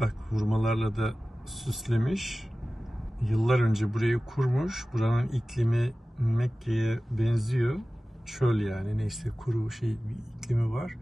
Bak hurmalarla da süslemiş. Yıllar önce burayı kurmuş. Buranın iklimi Mekke'ye benziyor. Çöl yani neyse kuru şey bir iklimi var.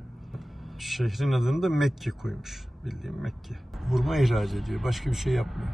Şehrin adını da Mekke koymuş. Bildiğim Mekke. Hurma ihraç ediyor. Başka bir şey yapmıyor.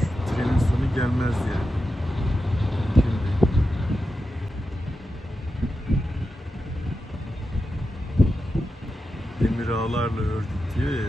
Şu trenin sonu gelmez yani. Şimdi. Demir ağlarla ördük diyor ya.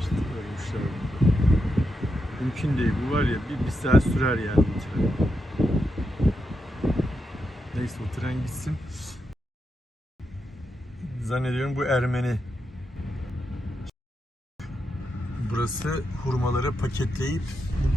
işte örmüşler burada. Mümkün değil. Bu var ya bir, bir saat sürer yani bu tren. Neyse o tren gitsin. Zannediyorum bu Ermeni. Burası hurmaları paketleyip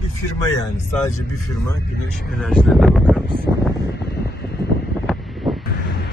bir firma yani sadece bir firma güneş enerjilerine bakar mısın?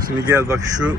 Şimdi gel bak şu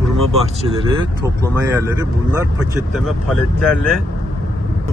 hurma bahçeleri, toplama yerleri bunlar paketleme paletlerle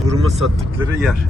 hurma sattıkları yer.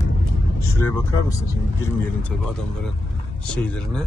Şuraya bakar mısın? Şimdi girmeyelim tabii adamların şeylerine.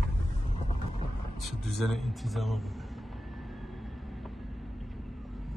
Şu düzene, intizama bak.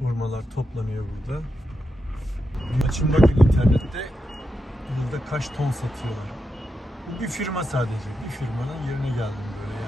Hurmalar toplanıyor burada. Açın bakın internette yılda kaç ton satıyorlar. Bu bir firma sadece. Bir firmanın yerine geldim böyle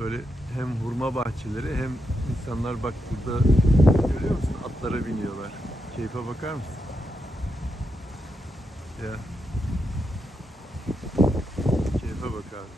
Böyle hem hurma bahçeleri hem insanlar bak burada görüyor musun? Atlara biniyorlar. Keyfe bakar mısın? Ya. Keyfe bak abi.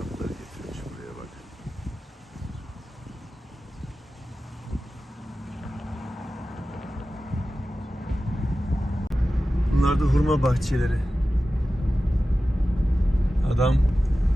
Atları getirmiş buraya bak. Bunlar da hurma bahçeleri. Adam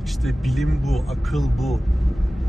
işte bilim bu, akıl bu.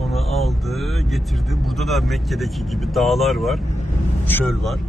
Onu aldı, getirdi. Burada da Mekke'deki gibi dağlar var, çöl var.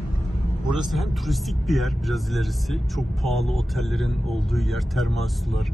Burası hem turistik bir yer biraz ilerisi. Çok pahalı otellerin olduğu yer, termal sular.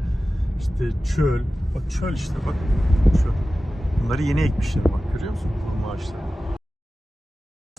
İşte çöl. Bak çöl işte bak. Çöl. Bunları yeni ekmişler bak görüyor musun? Hurma ağaçları.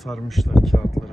Sarmışlar kağıtlara.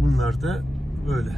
Bunlar da böyle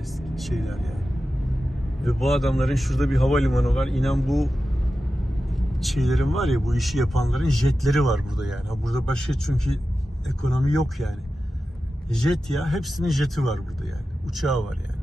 eski şeyler yani. Ve bu adamların şurada bir havalimanı var. İnan bu şeylerin var ya bu işi yapanların jetleri var burada yani. Ha burada başka çünkü ekonomi yok yani. Jet ya hepsinin jeti var burada yani. Uçağı var yani.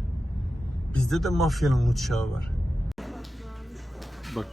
Bizde de mafyanın uçağı var. Bak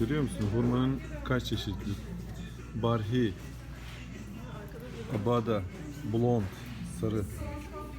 görüyor musun hurmanın kaç çeşitli? Barhi, abada, blond, sarı,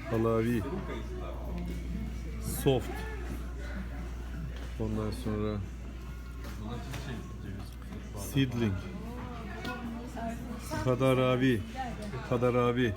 halavi, soft. Ondan sonra seedling, kadaravi, kadaravi,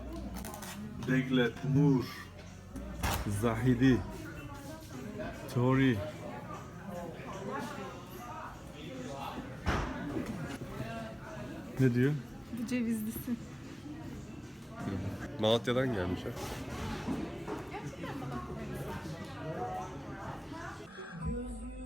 deglet, nur, zahidi, tori, ne diyor? Bu cevizlisi. Malatya'dan gelmiş ha.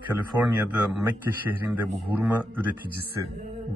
Kaliforniya'da Mekke şehrinde bu hurma üreticisi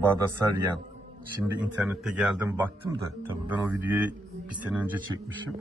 Badasaryan. Şimdi internette geldim baktım da tabii ben o videoyu bir sene önce çekmişim.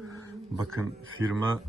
Bakın firma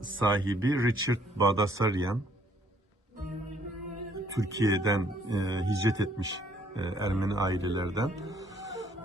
sahibi Richard Badasaryan. Türkiye'den e, hicret etmiş e, Ermeni ailelerden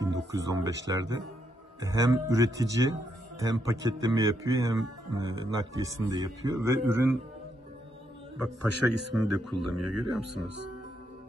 1915'lerde. Hem üretici hem paketleme yapıyor hem e, nakliyesini de yapıyor ve ürün Bak Paşa ismini de kullanıyor görüyor musunuz?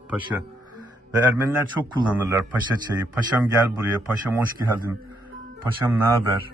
Paşa. Ve Ermeniler çok kullanırlar Paşa çayı. Paşam gel buraya, Paşam hoş geldin. Paşam ne haber?